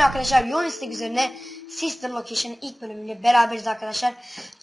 Bugün arkadaşlar yoğun istek üzerine Sister Location'ın ilk bölümüyle beraberiz arkadaşlar.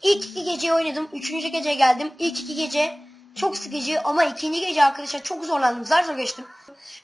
İlk iki geceyi oynadım. Üçüncü geceye geldim. İlk iki gece çok sıkıcı ama ikinci gece arkadaşlar çok zorlandım. Zar zor geçtim.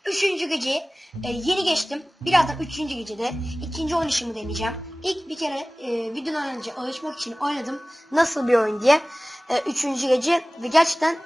Üçüncü geceyi e, yeni geçtim. Birazdan üçüncü gecede ikinci oynayışımı deneyeceğim. İlk bir kere e, videodan önce alışmak için oynadım. Nasıl bir oyun diye. E, üçüncü gece ve gerçekten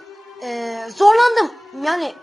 e, zorlandım. Yani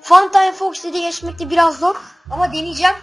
Fantine Fox diye geçmekte biraz zor ama deneyeceğim.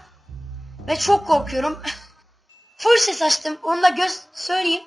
Ve çok korkuyorum. Full ses açtım. Onu da göz söyleyeyim.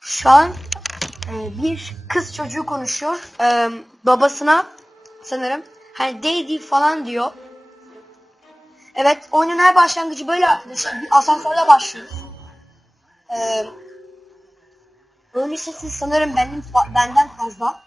Şu an e, bir kız çocuğu konuşuyor. E, babasına sanırım hani daddy falan diyor. Evet oyunun her başlangıcı böyle arkadaşlar. Bir asansörle başlıyoruz. E, oyun sesi sanırım benim benden fazla.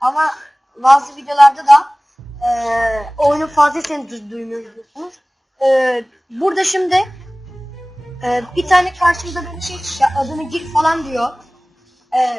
Ama bazı videolarda da e, oyunun fazla seni du- duymuyorsunuz. E, burada şimdi e, bir tane karşımıza böyle şey çıkıyor. Adını gir falan diyor. E,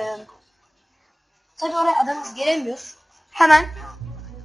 tabii oraya adımız giremiyoruz. Hemen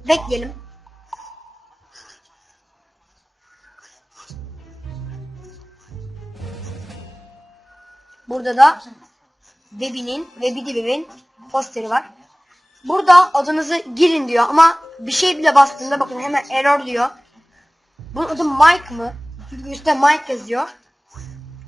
bekleyelim. Burada da Webi'nin, Webi Webi'nin posteri var. Burada adınızı girin diyor ama bir şey bile bastığında bakın hemen error diyor. Bunun adı Mike mı? Çünkü üstte Mike yazıyor.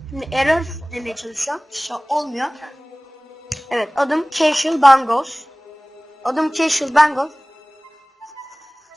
Şimdi error demeye çalışıyorum. Şu olmuyor. Evet adım Casual Bangles. Adım Casual Bangles.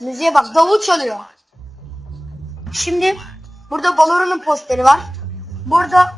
Müziğe bak davul çalıyor. Şimdi burada Valora'nın posteri var. Burada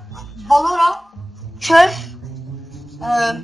Valora Kör eee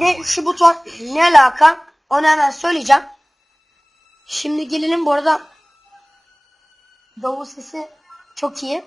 bir şu buton ne alaka? Onu hemen söyleyeceğim. Şimdi gelelim bu arada davul sesi çok iyi.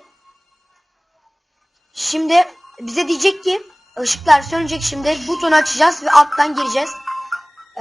Şimdi bize diyecek ki ışıklar sönecek şimdi butonu açacağız ve alttan gireceğiz.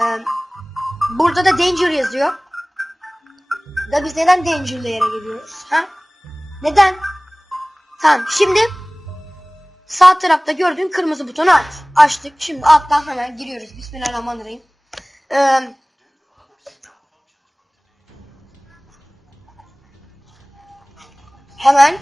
Ee, burada da danger yazıyor. Da biz neden danger'lı yere geliyoruz? Ha? Neden? Tamam şimdi Sağ tarafta gördüğün kırmızı butonu aç. Açtık. Şimdi alttan hemen giriyoruz. Bismillahirrahmanirrahim. Ee, hemen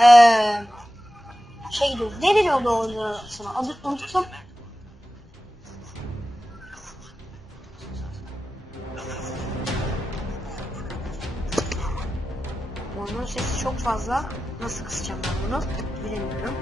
ee, şey gidiyoruz. Ne deniyordu o oyunun sana? Adı unuttum. Onun sesi çok fazla. Nasıl kısacağım ben bunu? Bilemiyorum.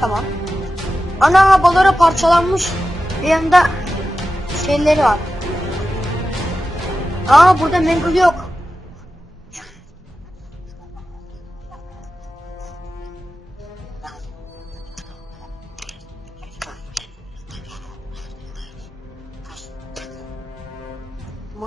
Tamam. Ana balara parçalanmış. Bir yanda şeyleri var. Aa burada Mangle yok.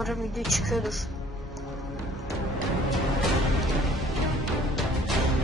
Umarım video çıkıyordur.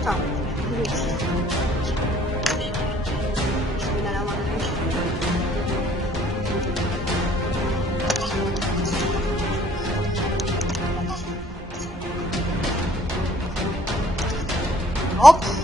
Tamam. Hop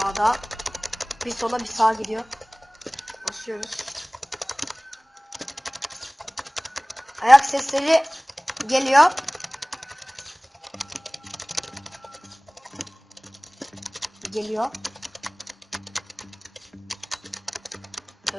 Sağda. Bir sola bir sağa gidiyor. Basıyoruz. Ayak sesleri geliyor. Geliyor. Ee,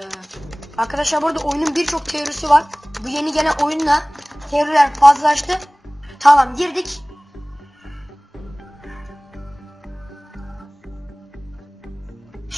arkadaşlar burada oyunun birçok teorisi var. Bu yeni gelen oyunla teoriler fazlalaştı. Tamam girdik.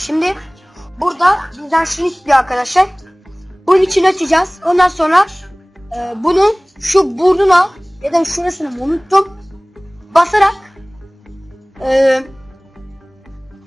Şimdi burada bizden şunu istiyor arkadaşlar. Bunun içini açacağız. Ondan sonra e, bunun şu burnuna ya da şurasını unuttum. Basarak e,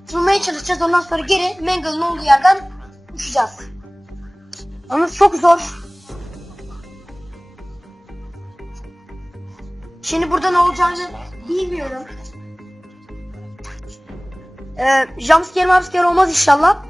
tutmaya çalışacağız. Ondan sonra geri Mangle'ın olduğu yerden uçacağız. Ama çok zor. Şimdi burada ne olacağını bilmiyorum. Ee, jumpscare jumpscare olmaz inşallah.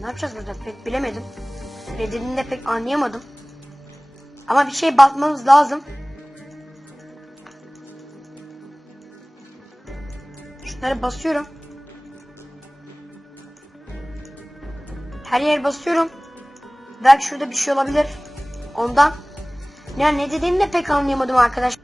Ne yapacağız burada pek bilemedim. Ne dediğini de pek anlayamadım. Ama bir şey basmamız lazım. Şunları basıyorum. Her yer basıyorum. Belki şurada bir şey olabilir. Ondan. Ya ne dediğini de pek anlayamadım arkadaş.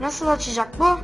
Nasıl açacak bu?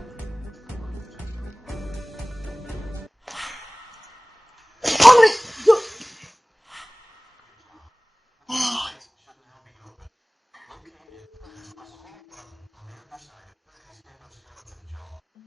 Ah.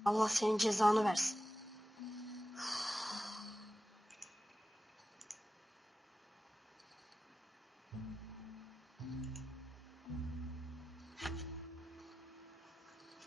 Allah senin cezanı versin.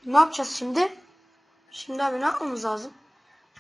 Ne yapacağız şimdi? Şimdi abi ne yapmamız lazım?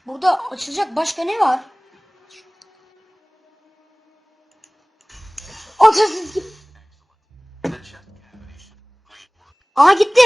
Burada açılacak başka ne var? Git. Aha gitti.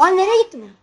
Lan nereye gitti bu?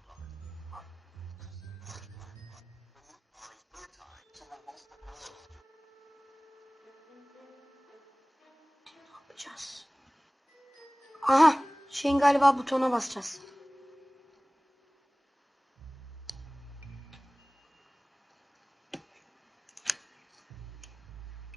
Şeyin galiba butona basacağız.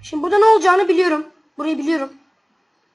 Şimdi burada ne olacağını biliyorum. Burayı biliyorum.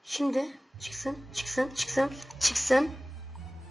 Şimdi çıksın, çıksın, çıksın, çıksın.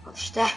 Al işte.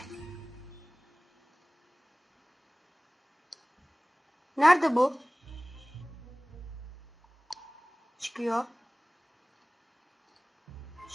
Nerede bu? Çıkıyor.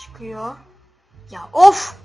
Çıkıyor. Ya of!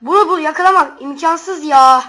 Bunu bu yakalamak imkansız ya.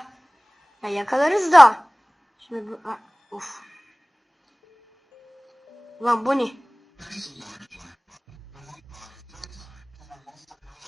Ya yakalarız da. Şimdi bu ha, of. Ulan bu ne?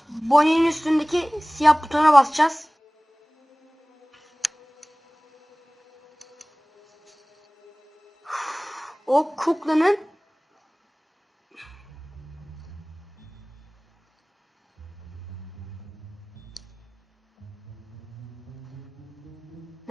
Bonnie'nin üstündeki siyah butona basacağız. O kuklanın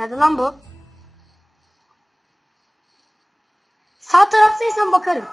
Nerede lan bu? Sağ taraftaysan bakarım.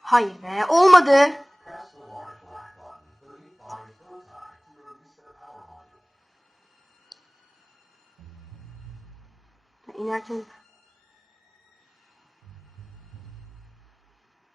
Hayır be olmadı. İnerken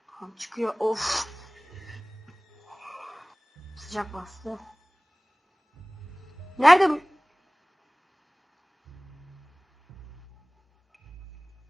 Kan çıkıyor of. Sıcak bastı. Nerede bu?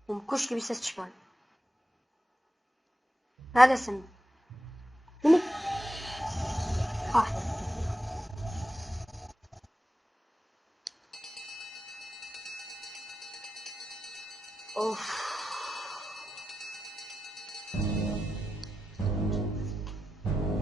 Kuş gibi ses çıkar. Neredesin? Beni... Ah. Of.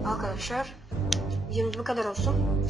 Arkadaşlar videomuz bu kadar olsun.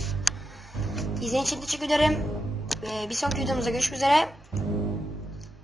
İzlediğiniz için teşekkür ederim. Ee, bir sonraki videomuzda görüşmek üzere.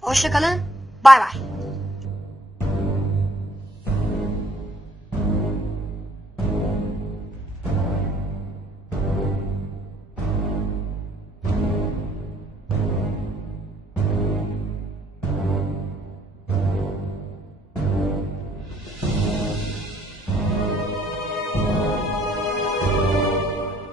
Hoşçakalın. Bye bye.